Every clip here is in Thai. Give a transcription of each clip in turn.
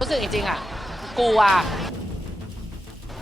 รู้สึกจริงๆอะกลัว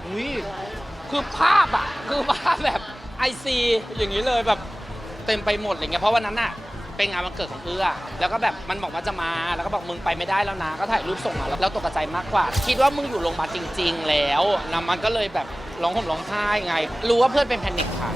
อุ้ยคือภาพอะ คือภาพแบบไอซีอย่างนี้เลยแบบเต็มไปหมดอะไรเงี้ยเพราะวันนั้นอะเป็นงานวันเกิดของเอื้อ แล้วก็แบบมันบอกว่าจะมาแล้วก็บอกมึงไปไม่ได้แล้วนะก็ถ่ายรูปส่งมาแล้วตกใจมากกว่า คิดว่ามึงอยู่โรงพยาบาลจริง ๆ แล้วนะมันก็เลยแบบร้องห่มร้องไห้ไง รู้ว่าเพื่อนเป็นแพนิคค่ะ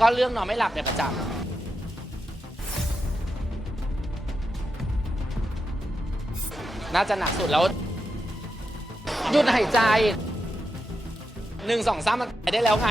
ก็เรื่องนอนไม่หลับเนี่ยประจำ น่าจะหนักสุดแล้วหยุดหายใจหนึ่งสองสามมันไปได้แล้วไง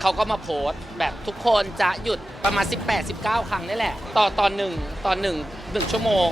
เขาก็มาโพสต์แบบทุกคนจะหยุดประมาณ 18 19 ครั้งนี่แหละ ต่อตอนหนึ่งตอนหนึ่งหนึ่งชั่วโมง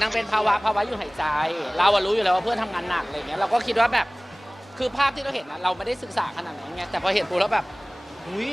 นางเป็นภาวะภาวะอยู่หายใจ เราอะรู้อยู่แล้วว่าเพื่อนทำงานหนักอะไรเงี้ยเราก็คิดว่าแบบคือภาพที่เราเห็นนะเราไม่ได้ศึกษาขนาดนั้นไงแต่พอเห็นปุ๊บแล้วแบบอุ้ย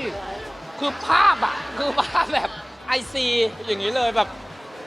คือภาพอะคือภาพแบบไอซีอย่างนี้เลยแบบ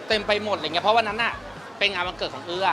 เต็มไปหมดอะไรเงี้ยเพราะวันนั้นอะเป็นงานวันเกิดของเอื้อ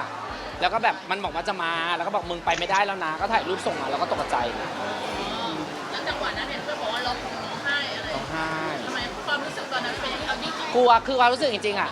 แล้วก็แบบมันบอกว่าจะมาแล้วก็บอกมึงไปไม่ได้แล้วนะ ก็ถ่ายรูปส่งมาแล้วก็ตกใจแล้วจังหวะนั้นเนี่ยเพื่อนบอกว่าร้องห่มร้องไห้อะไรร้องไห้ทำไมความรู้สึกตอนนั้นเป็นยังไงเอาจริงกลัวคือความรู้สึกจริงๆอะ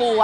กลัว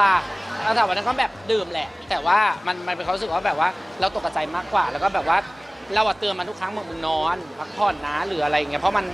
แล้วแต่วันนั้นก็แบบดื่มแหละ แต่ว่ามันมันเป็นความรู้สึกว่าแบบว่าเราตกใจมากกว่า แล้วก็แบบว่าเราอะเตือนมันทุกครั้งบอกมึงนอนพักผ่อนนะหรืออะไรอย่างเงี้ยเพราะมัน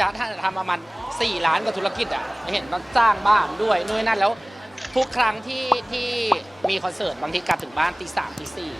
จะถ้าทำประมาณ4ล้านกับธุรกิจอะเห็นมันจ้างบ้านด้วยนู่นนั่นแล้วทุกครั้งที่ที่มีคอนเสิร์ตบางทีกลับถึงบ้านตีสามตีสี่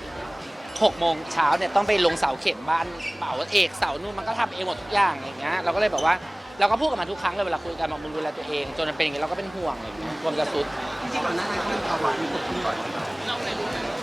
หกโมงเช้าเนี่ยต้องไปลงเสาเข็มบ้านเป่าเอกเสานู่นมันก็ทำเองหมดทุกอย่างอย่างเงี้ยเราก็เลยแบบว่าเราก็พูดกับมันทุกครั้งเลยเวลาคุยกันบอกมึงดูแลตัวเองจนมันเป็นอย่างเงี้ยเราก็เป็นห่วงอะไรอย่างเงี้ยกลัวมันจะสุดจริงๆก่อนหน้านั้นเขาเป็นภาวะมีตกขึ้นบ่อย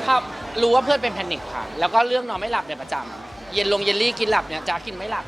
ภาพรู้ว่าเพื่อนเป็นแพนิคค่ะแล้วก็เรื่องนอนไม่หลับเนี่ยประจำเย็นลงเยลลี่กินหลับเนี่ยจะกินไม่หลับ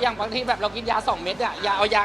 อย่างบางทีแบบเรากินยาสองเม็ดอะยาเอายา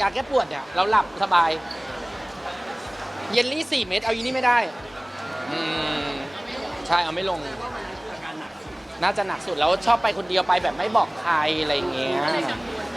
ยาแก้ปวดเนี่ยเราหลับสบาย เยลลี่สี่เม็ดเอายีนี่ไม่ได้อืมใช่เอาไม่ลง น่าจะหนักสุดแล้วชอบไปคนเดียวไปแบบไม่บอกใครอะไรอย่างเงี้ย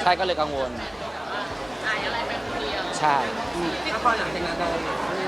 ใช่ก็เลยกังวลๆอายอะไรไปคนเดียวใช่อืมแล้วพอหลังจากนั้นเรา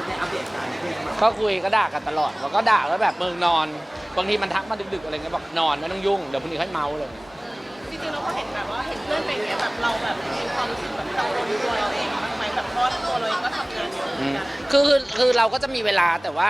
ได้อัปเดตการเพื่อนเขามาก็คุยก็ด่ากันตลอดแล้วก็ด่าแล้วแบบมึงนอน บางทีมันทักมาดึกๆอะไรเงี้ยบอกนอนไม่ต้องยุ่งเดี๋ยวพรุ่งนี้ค่อยเมาเลยจ ริงๆเราก็เห็นแบบว่าเห็นเพื่อนเป็นอย่างเงี้ยแบบเราแบบมีความรู้สึกแบบกังวลตัวเราเองบ้างไหมแบบเพราะตัวเราเองก็ทำงานเยอะเหมือนกันคือคือคือเราก็จะมีเวลาแต่ว่า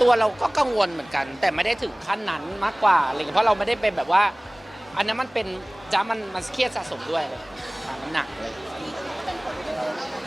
ตัวเราก็กังวลเหมือนกัน แต่ไม่ได้ถึงขั้นนั้นมากกว่าอะไรเงี้ยเพราะเราไม่ได้เป็นแบบว่า อันนั้นมันเป็นจ้ามันมันเครียดสะสมด้วยค่ะมันหนักเลย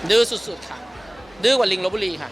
ดื้อสุดๆค่ะดื้อกว่าลิงลบบุรีค่ะ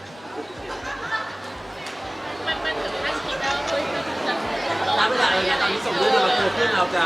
มันมันถึงขั้นคิดแล้วเฮ้ยจะ ณ เวลาเนี้ยตอนนี้ส่งเรื่องเราตัวเพื่อนเราจะ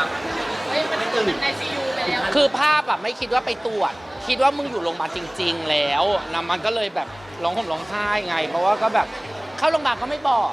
เฮ้ยมันเป็นในซียูไปแล้วคือภาพอะไม่คิดว่าไปตรวจ คิดว่ามึงอยู่โรงพยาบาลจริง ๆ แล้วนะมันก็เลยแบบร้องห่มร้องไห้ไง เพราะว่าก็แบบเข้าโรงพยาบาลก็ไม่บอก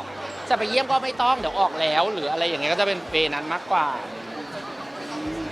จะไปเยี่ยมก็ไม่ต้องเดี๋ยวออกแล้ว หรืออะไรอย่างเงี้ยก็จะเป็นเปนั้นมากกว่า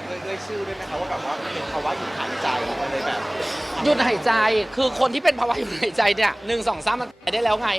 ด้วยด้วยชื่อด้วยไหมคะว่าแบบว่าเป็นภาวะหยุดหายใจมันเลยแบบหยุดหายใจคือคนที่เป็นภาวะหยุดหายใจเนี่ยหนึ่งสองสามมันไปได้แล้วไง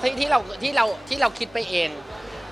ที่ที่เราที่เราที่เราคิดไปเอง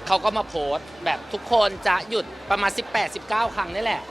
เขาก็มาโพสต์แบบทุกคนจะหยุดประมาณ 18 19 ครั้งนี่แหละ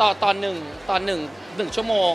ต่อตอนหนึ่งตอนหนึ่งหนึ่งชั่วโมง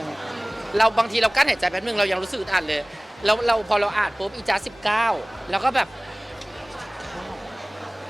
เราบางทีเรากั้นหายใจแป๊บนึงเรายังรู้สึกอึดอัดเลยแล้วเราพอเราอ่านปุ๊บอีจ้าสิบเก้าแล้วก็แบบ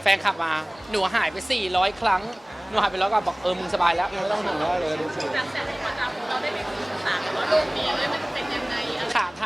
แฟนขับมา หนูหายไป 400 ครั้ง หนูหายไปแล้วก็บอกเออมึงสบายแล้วไม่ต้องห่วงแล้วเลยดูสิจากแต่ประจำเราได้ไปศึกษาว่าโรคนี้เอ้ยมันเป็นยังไง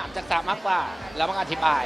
อะไรถามถามจากสามากกว่า แล้วมันอธิบาย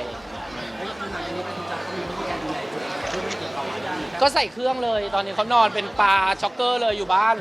แล้วก็คือหลังจากนี้ก็คือจะมีวิธีการดูแลตัวเองเพื่อไม่ให้เกิดภาวะนี้ก็ใส่เครื่องเลยตอนนี้เขานอนเป็นปลาช็อกเกอร์เลยอยู่บ้าน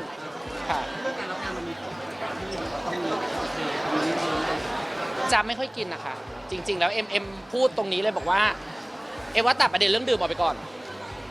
ค่ะเรื่องการรับงานมันมีผลกับการที่เราต้องมีเซมีนิดนึงนะจะไม่ค่อยกินนะคะ จริง ๆ แล้วเอ็มเอ็มพูดตรงนี้เลยบอกว่า เอ็มว่าตัดประเด็นเรื่องดื่มออกไปก่อน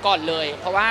ก่อนเลย เพราะว่า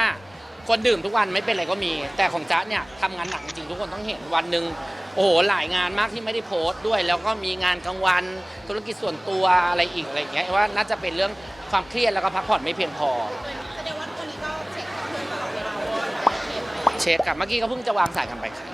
คนดื่มทุกวันไม่เป็นไรก็มี แต่ของจ๊ะเนี่ยทำงานหนักจริงๆทุกคนต้องเห็นวันหนึ่ง โอ้โหหลายงานมากที่ไม่ได้โพสต์ด้วย แล้วก็มีงานกลางวันธุรกิจส่วนตัวอะไรอีกอะไรอย่างเงี้ยเอ็มว่าน่าจะเป็นเรื่องความเครียดแล้วก็พักผ่อนไม่เพียงพอ แสดงว่าคนนี้ก็เช็คกับเพื่อนตลอดเวลาว่าเคสอะไรเช็คค่ะเมื่อกี้ก็เพิ่งจะวางสายกันไปค่ะ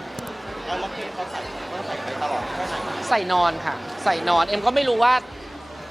แล้วแล้วคือเขาใส่ต้องใส่ไปตลอดแค่ไหนใส่นอนค่ะ ใส่นอนเอ็มก็ไม่รู้ว่า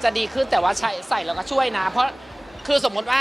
จะดีขึ้นแต่ว่าใช้ใส่แล้วก็ช่วยนะ เพราะคือสมมติว่า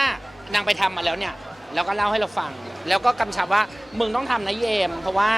นางไปทำมาแล้วเนี่ย แล้วก็เล่าให้เราฟัง แล้วก็กำชับว่ามึงต้องทำนะเยม เพราะว่า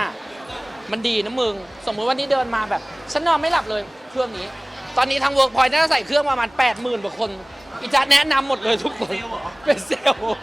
มันดีนะมึง สมมุติว่านี่เดินมาแบบฉันนอนไม่หลับเลยเครื่องนี้ ตอนนี้ทางเวิร์กพอยต์น่าจะใส่เครื่องประมาณ 8 0 0 0 0กว่าคนอีจัดแนะนำหมดเลยทุกคนเป็นเซลล์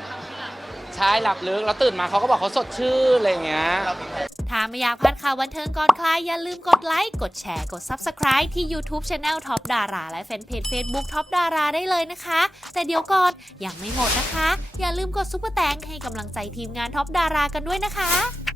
ใช่หลับลึกแล้วตื่นมาเขาก็บอกเขาสดชื่นอะไรอย่างเงี้ยเรามีแผนทถ้าไม่อยากพลาดข่าวบันเทิงก่อนใครอย่าลืมกดไลค์ กดแชร์กด Subscribe ที่ YouTube Channel Top Dara และแฟนเพจ Facebook Top Dara ได้เลยนะคะ แต่เดี๋ยวก่อนยังไม่หมดนะคะ อย่าลืมกดซุปเปอร์แตงให้กำลังใจทีมงาน Top Dara กันด้วยนะคะ